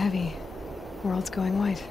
heavy. World's going white.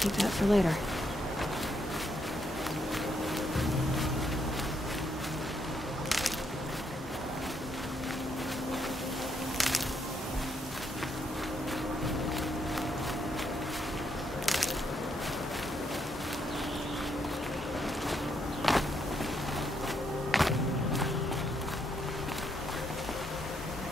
Keep that for later.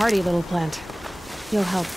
Hardy little plant. You'll help.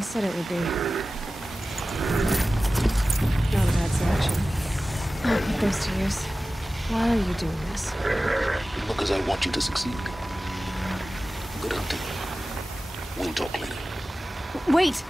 Right where he said it would be. Not a bad selection. I'll put those to use. Why are you doing this? Because I want you to succeed. Good hunting. We'll talk later. Wait!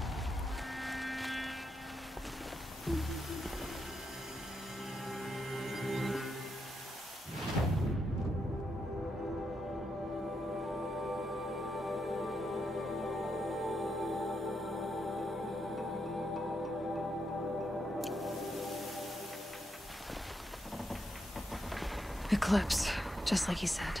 Eclipse, just like he said.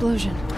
Explosion.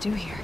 Do here?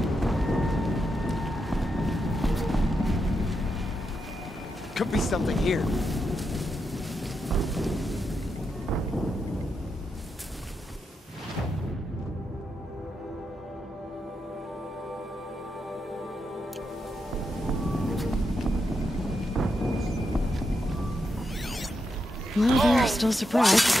Still surprised.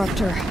A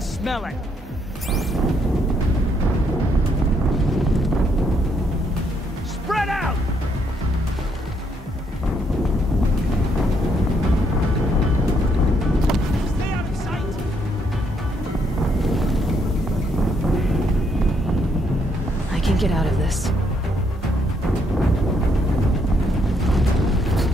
smell it.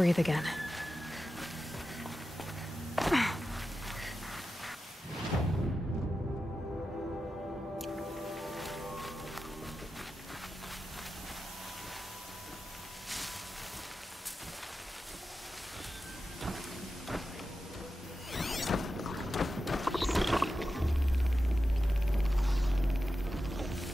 Breathe again.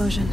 Explosion.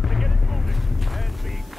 time to get it moving. And be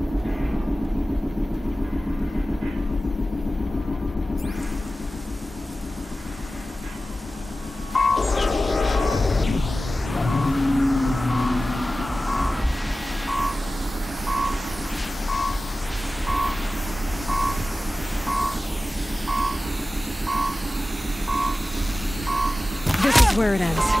where it ends.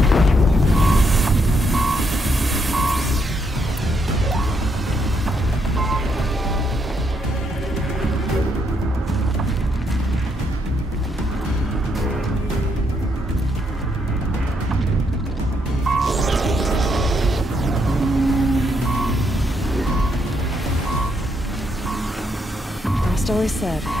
Always said,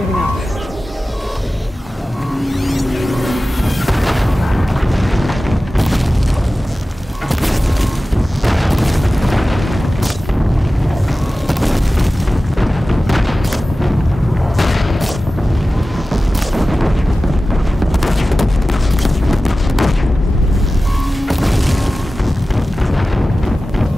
giving up.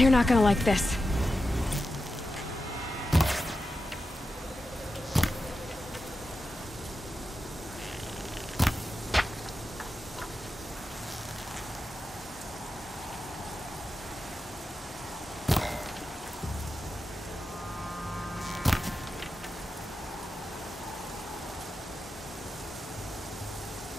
They're not gonna like this.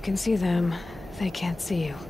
You can see them. They can't see you.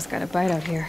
Snow's got a bite out here.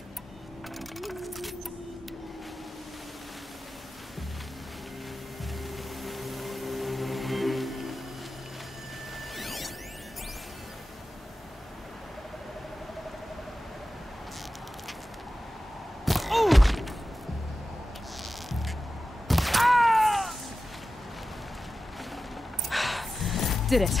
Did it.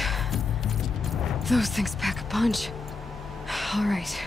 Those things pack a punch. All right.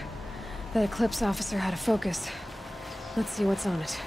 That Eclipse officer had a focus. Let's see what's on it.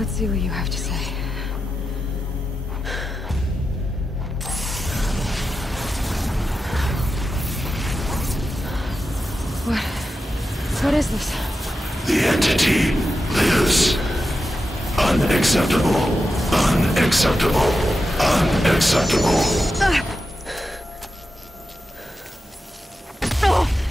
Let's see what you have to say.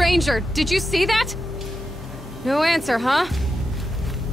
Stranger, did you see that? No answer, huh?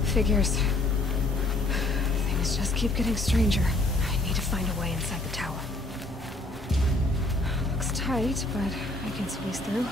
Figures. Things just keep getting stranger. I need to find a way inside the tower. Looks tight, but I can squeeze through.